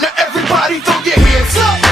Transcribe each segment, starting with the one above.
Now everybody throw your hands up.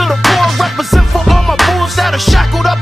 to the core, represent for all my bulls that are shackled up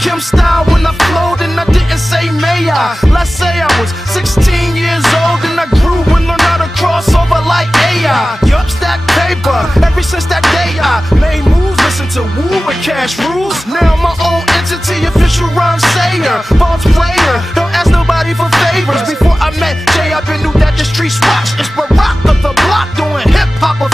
Kim style when I flowed and I didn't say may I. Let's say I was 16 years old and I grew and learned how to cross over like AI. Yup, stack paper. Ever since that day I made moves, listen to Wu with cash rules. Now my own entity, official rhyme sayer, boss player. Don't ask nobody for favors. Before I met Jay, I been knew that the streets watch. It's Barack of the block doing hip hop a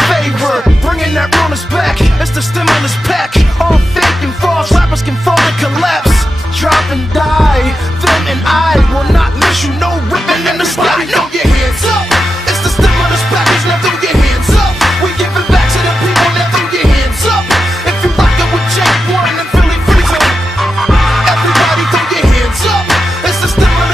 favor. Bringing that realness back. It's the stimulus pack and falls, rappers can fall and collapse, drop and die. Them and I will not